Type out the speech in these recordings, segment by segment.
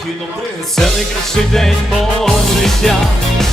Це найкращий день мого життя,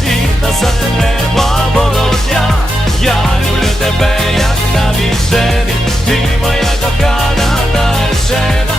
і назад не треба вороття. Я люблю тебе, як на вічері, ти моя кохана наречена.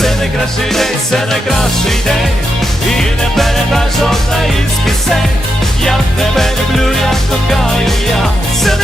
Це найкращий день, це найкращий день, і не передай жодна із пісень. Я тебе люблю, як кохаю я. Це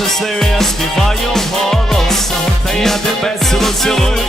я щасливий, я співаю голосом, та я тебе цілу цілую.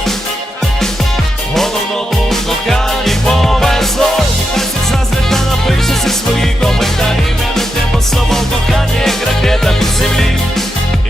Головному коханні повезло, Хтось заздрить та напише всі свої коментарі. Ми летимо слово кохання, як ракета під землі.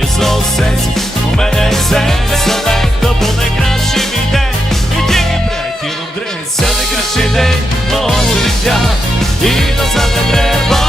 І знову серці у мене серце легко, був найкращий мій день. І тільки прикинув дрень, це найкращий день мого життя. І назад не треба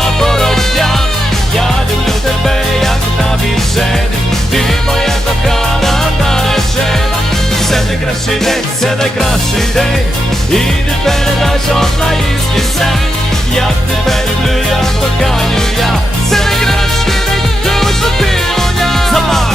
наречений, ти моя кохана наречена, все найкращий день, все найкращий день, і не передач одна із пісень, як тебе люблю, я кохаю я, все найкращий день, тому що ти моя.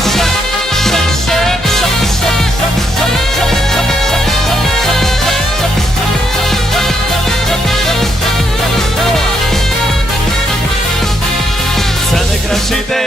Це найкращий день.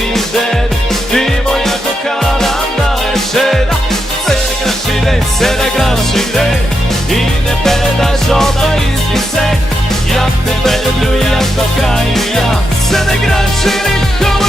vider Ti moja kokala najšera Se ne graši žena se ne graši šire I ne pedaš oba izbi se Ja tebe ljublju, ja to kaju ja Sega šire, ko